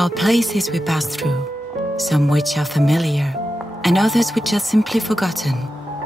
are places we pass through, some which are familiar, and others which are simply forgotten.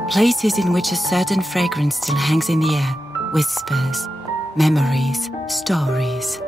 Places in which a certain fragrance still hangs in the air, whispers, memories, stories.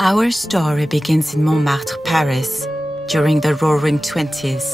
Our story begins in Montmartre, Paris, during the roaring 20s.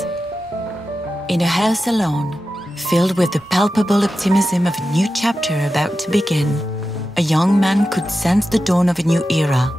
In a hair salon, filled with the palpable optimism of a new chapter about to begin, a young man could sense the dawn of a new era.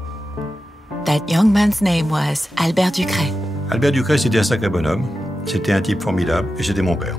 That young man's name was Albert Ducret. Albert Ducret, c'était un sacré bonhomme, c'était un type formidable, et c'était mon père.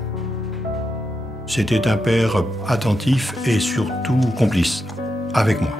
C'était un père attentif et surtout complice, avec moi.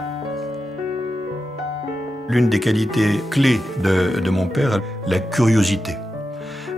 L'une des qualités clés de, mon père, la curiosité.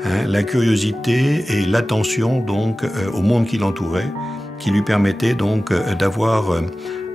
Hein, la curiosité et l'attention donc euh, au monde qui l'entourait, qui lui permettait donc euh, d'avoir euh,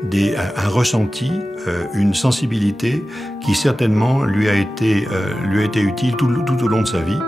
des, un ressenti, euh, une sensibilité qui certainement lui a été, euh, lui a été utile tout, tout au long de sa vie.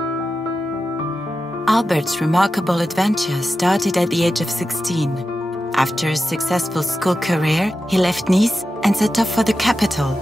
Albert's remarkable adventure started at the age of 16. After a successful school career, he left Nice and set off for the capital.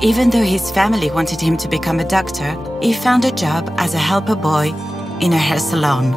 Even though his family wanted him to become a doctor, he found a job as a helper boy in a hair salon.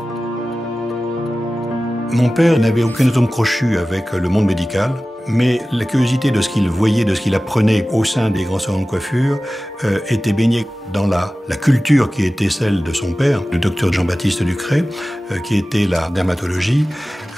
Mon père n'avait aucun atome crochu avec le monde médical. Mais la curiosité de ce qu'il voyait, de ce qu'il apprenait au sein des grands salons de coiffure euh, était baignée dans la, culture qui était celle de son père, le docteur Jean-Baptiste Ducret, euh, qui était la dermatologie,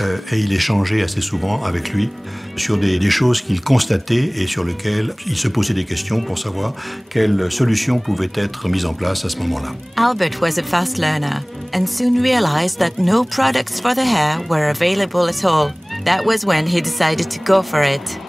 euh, et il échangeait assez souvent avec lui sur des, des choses qu'il constatait et sur lesquelles il se posait des questions pour savoir quelles solutions pouvaient être mises en place à ce moment-là. Albert was a fast learner and soon realized that no products for the hair were available at all. That was when he decided to go for it.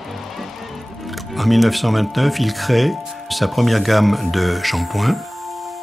En 1929, il crée sa première gamme de shampoings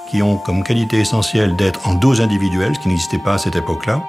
qui ont comme qualité essentielle d'être en dose individuelle, ce qui n'existait pas à cette époque-là.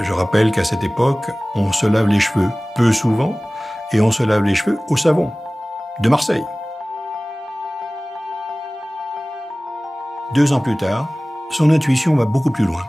Je rappelle qu'à cette époque, on se lave les cheveux peu souvent et on se lave les cheveux au savon de Marseille. Deux ans plus tard, son intuition va beaucoup plus loin.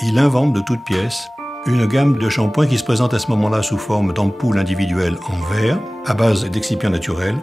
Il invente de toutes pièces une gamme de shampoings qui se présente à ce moment-là sous forme d'ampoules individuelles en verre, à base d'excipients naturels,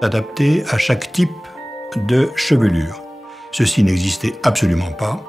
adaptés à chaque type de chevelure. Ceci n'existait absolument pas.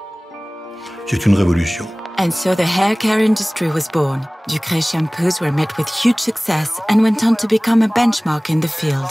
C'est une révolution. And so the hair care industry was born. Ducret shampoos were met with huge success and went on to become a benchmark in the field.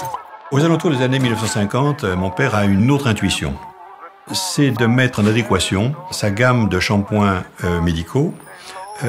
Aux alentours des années 1950, mon père a une autre intuition. C'est de mettre en adéquation sa gamme de shampoings euh, médicaux euh,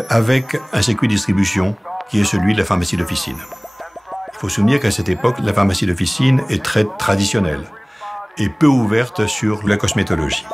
avec un circuit de distribution qui est celui de la pharmacie d'officine. Il faut se souvenir qu'à cette époque, la pharmacie d'officine est très traditionnelle et peu ouverte sur la cosmétologie.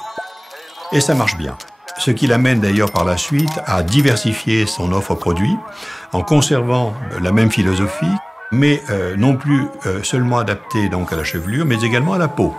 Et ça marche bien. Ce qui l'amène d'ailleurs par la suite à diversifier son offre produit en conservant la même philosophie, mais euh, non plus euh, seulement adaptée donc à la chevelure, mais également à la peau.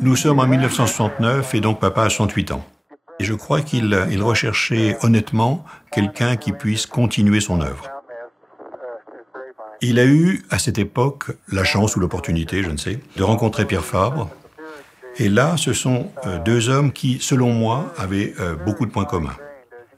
Nous sommes en 1969 et donc papa a 68 ans. Et je crois qu'il il recherchait honnêtement quelqu'un qui puisse continuer son œuvre. Il a eu, à cette époque, la chance ou l'opportunité, je ne sais, de rencontrer Pierre Fabre. Et là, ce sont euh, deux hommes qui, selon moi, avaient euh, beaucoup de points communs.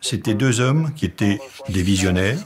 C'était deux hommes qui étaient des visionnaires,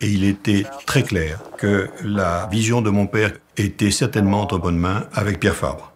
et il était très clair que la vision de mon père était certainement entre bonnes mains avec Pierre Fabre.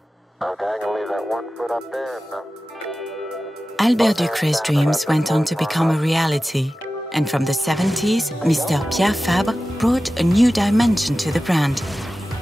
Albert Ducret's dreams went on to become a reality. And from the 70s, Mr. Pierre Fabre brought a new dimension to the brand.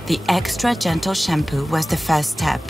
The extra gentle shampoo was the first step.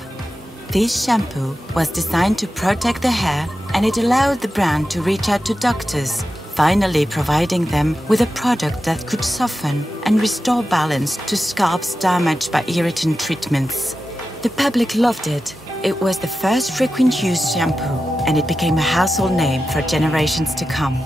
This shampoo was designed to protect the hair and it allowed the brand to reach out to doctors, finally providing them with a product that could soften and restore balance to scalps damaged by irritant treatments. The public loved it. It was the first frequent use shampoo and it became a household name for generations to come.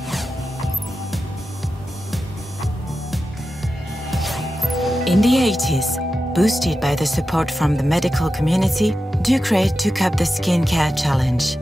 In the 80s, boosted by the support from the medical community, Ducray took up the skincare challenge.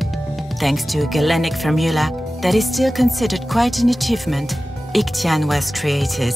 Thanks to a galenic formula that is still considered quite an achievement, Ictyane was created.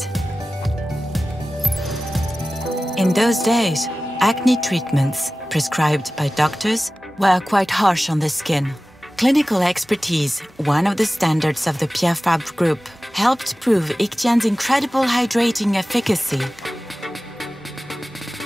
In those days, acne treatments prescribed by doctors were quite harsh on the skin. Clinical expertise, one of the standards of the Pierre Fabre Group, helped prove Ictyane's incredible hydrating efficacy.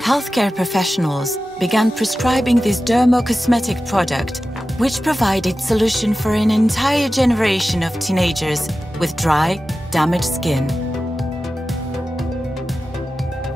Healthcare professionals began prescribing this dermocosmetic product, which provided solution for an entire generation of teenagers with dry, damaged skin.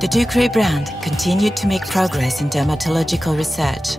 The Ducray brand continued to make progress in dermatological research.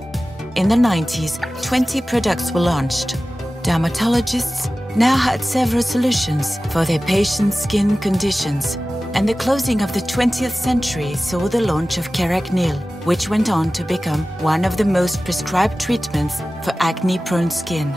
In the 90s, 20 products were launched. Dermatologists now had several solutions for their patients' skin conditions, and the closing of the 20th century saw the launch of Keracnyl, which went on to become one of the most prescribed treatments for acne-prone skin.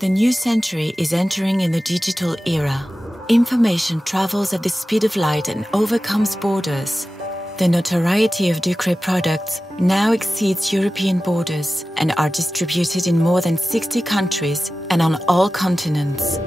The new century is entering in the digital era. Information travels at the speed of light and overcomes borders. The notoriety of Ducray products now exceeds European borders and are distributed in more than 60 countries and on all continents.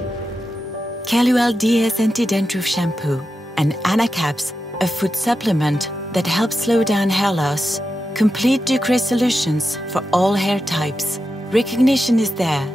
Kelual DS Anti-Dandruff Shampoo and Anacaps, a food supplement that helps slow down hair loss, complete Ducray solutions for all hair types. Recognition is there.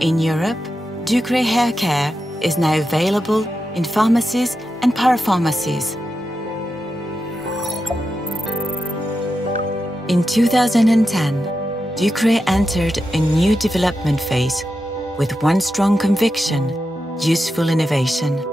In Europe, Ducray Hair Care is now available in pharmacies and parapharmacies. In 2010, Ducray entered a new development phase with one strong conviction useful innovation.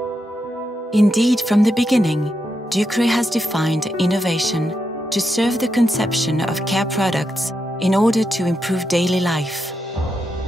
Indeed, from the beginning, Ducray has defined innovation to serve the conception of care products in order to improve daily life.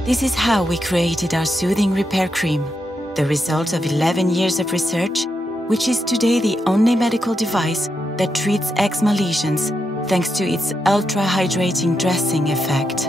This is how we created our soothing repair cream, the result of 11 years of research, which is today the only medical device that treats eczema lesions thanks to its ultra-hydrating dressing effect.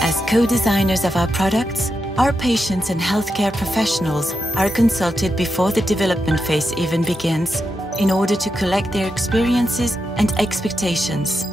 As co-designers of our products, our patients and healthcare professionals are consulted before the development phase even begins in order to collect their experiences and expectations.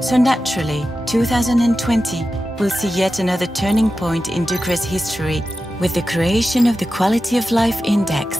So naturally, 2020 will see yet another turning point in Ducray's history with the creation of the Quality of Life Index.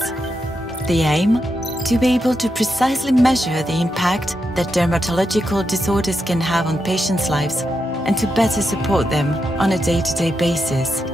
The aim to be able to precisely measure the impact that dermatological disorders can have on patients' lives and to better support them on a day-to-day -day basis.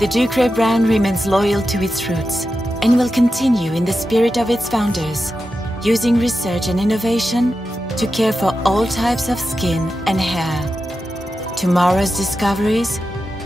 The Ducray brand remains loyal to its roots and will continue in the spirit of its founders, using research and innovation to care for all types of skin and hair. Tomorrow's discoveries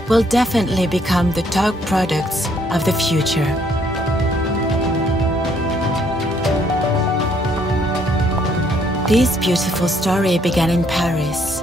will definitely become the top products of the future. This beautiful story began in Paris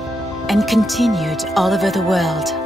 and continued all over the world.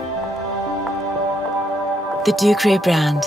The Ducray brand,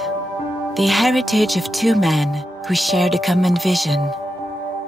the heritage of two men who shared a common vision,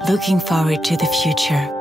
looking forward to the future.